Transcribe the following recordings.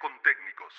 Con Técnicos.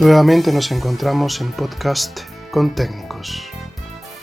Nuevamente nos encontramos en podcast con técnicos.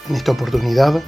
En esta oportunidad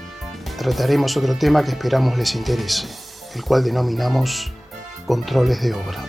trataremos otro tema que esperamos les interese, el cual denominamos controles de obra.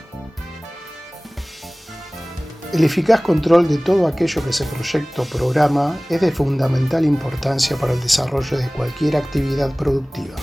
El eficaz control de todo aquello que se proyecta o programa es de fundamental importancia para el desarrollo de cualquier actividad productiva.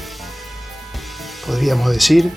Podríamos decir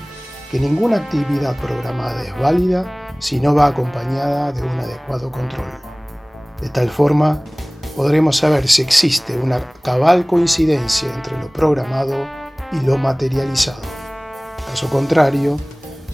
que ninguna actividad programada es válida si no va acompañada de un adecuado control. De tal forma, podremos saber si existe una cabal coincidencia entre lo programado y lo materializado. Caso contrario,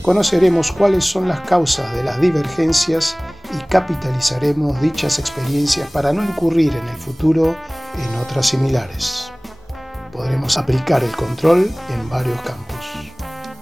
conoceremos cuáles son las causas de las divergencias y capitalizaremos dichas experiencias para no incurrir en el futuro en otras similares. Podremos aplicar el control en varios campos.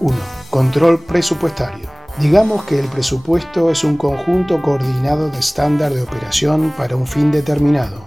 1. Control presupuestario. Digamos que el presupuesto es un conjunto coordinado de estándar de operación para un fin determinado.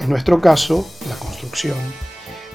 En nuestro caso, la construcción,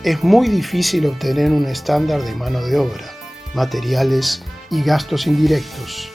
es muy difícil obtener un estándar de mano de obra, materiales y gastos indirectos.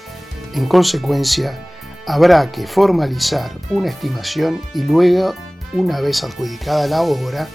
En consecuencia, habrá que formalizar una estimación y luego, una vez adjudicada la obra,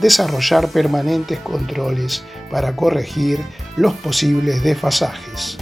desarrollar permanentes controles para corregir los posibles desfasajes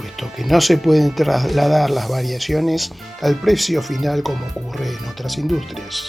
puesto que no se pueden trasladar las variaciones al precio final como ocurre en otras industrias.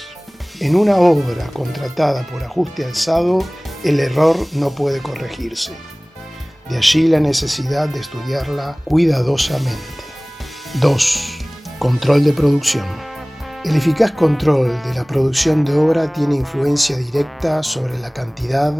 En una obra contratada por ajuste alzado, el error no puede corregirse. De allí la necesidad de estudiarla cuidadosamente. 2. Control de producción. El eficaz control de la producción de obra tiene influencia directa sobre la cantidad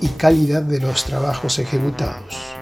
y calidad de los trabajos ejecutados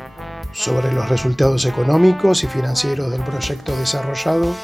sobre los resultados económicos y financieros del proyecto desarrollado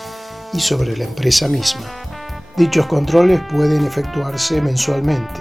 y sobre la empresa misma. Dichos controles pueden efectuarse mensualmente.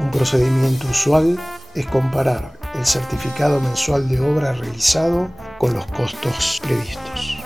Un procedimiento usual es comparar el certificado mensual de obra realizado con los costos previstos.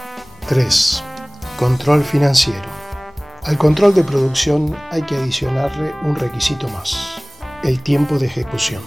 3. Control financiero. Al control de producción hay que adicionarle un requisito más, el tiempo de ejecución.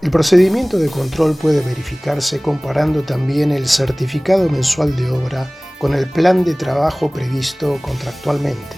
El procedimiento de control puede verificarse comparando también el certificado mensual de obra con el plan de trabajo previsto contractualmente.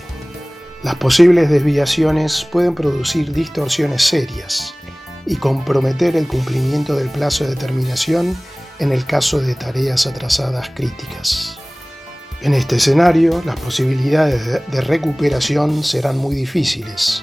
Las posibles desviaciones pueden producir distorsiones serias y comprometer el cumplimiento del plazo de terminación en el caso de tareas atrasadas críticas. En este escenario, las posibilidades de recuperación serán muy difíciles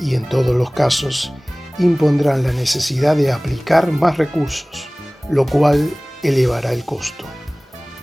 y en todos los casos impondrán la necesidad de aplicar más recursos, lo cual elevará el costo.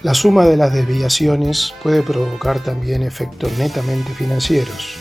La suma de las desviaciones puede provocar también efectos netamente financieros,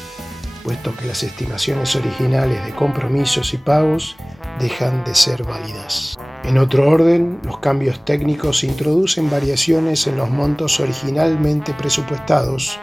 puesto que las estimaciones originales de compromisos y pagos dejan de ser válidas. En otro orden, los cambios técnicos introducen variaciones en los montos originalmente presupuestados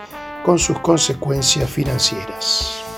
con sus consecuencias financieras.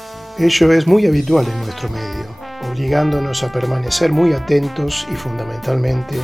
Ello es muy habitual en nuestro medio, obligándonos a permanecer muy atentos y fundamentalmente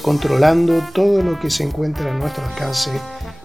controlando todo lo que se encuentra a nuestro alcance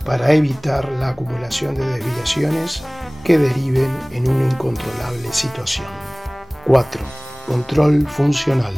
para evitar la acumulación de desviaciones que deriven en una incontrolable situación. 4. Control funcional.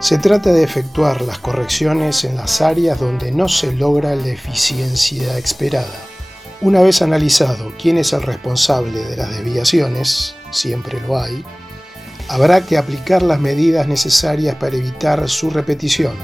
Se trata de efectuar las correcciones en las áreas donde no se logra la eficiencia esperada. Una vez analizado quién es el responsable de las desviaciones, siempre lo hay, habrá que aplicar las medidas necesarias para evitar su repetición,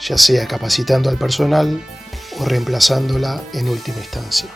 ya sea capacitando al personal o reemplazándola en última instancia.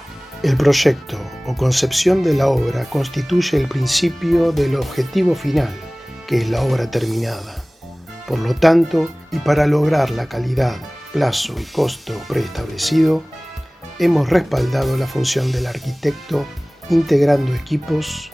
El proyecto o concepción de la obra constituye el principio del objetivo final, que es la obra terminada. Por lo tanto, y para lograr la calidad, plazo y costo preestablecido, hemos respaldado la función del arquitecto integrando equipos,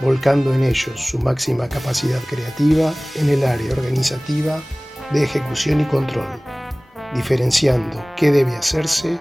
volcando en ellos su máxima capacidad creativa en el área organizativa de ejecución y control, diferenciando qué debe hacerse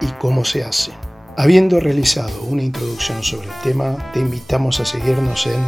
y cómo se hace. Habiendo realizado una introducción sobre el tema, te invitamos a seguirnos en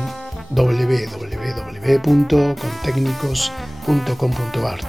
www.contecnicos.com.ar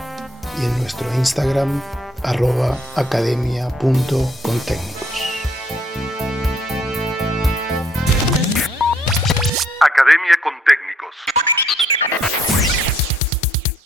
y en nuestro Instagram arroba academia.contecnicos. Academia con Técnicos.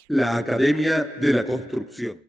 La Academia de la Construcción.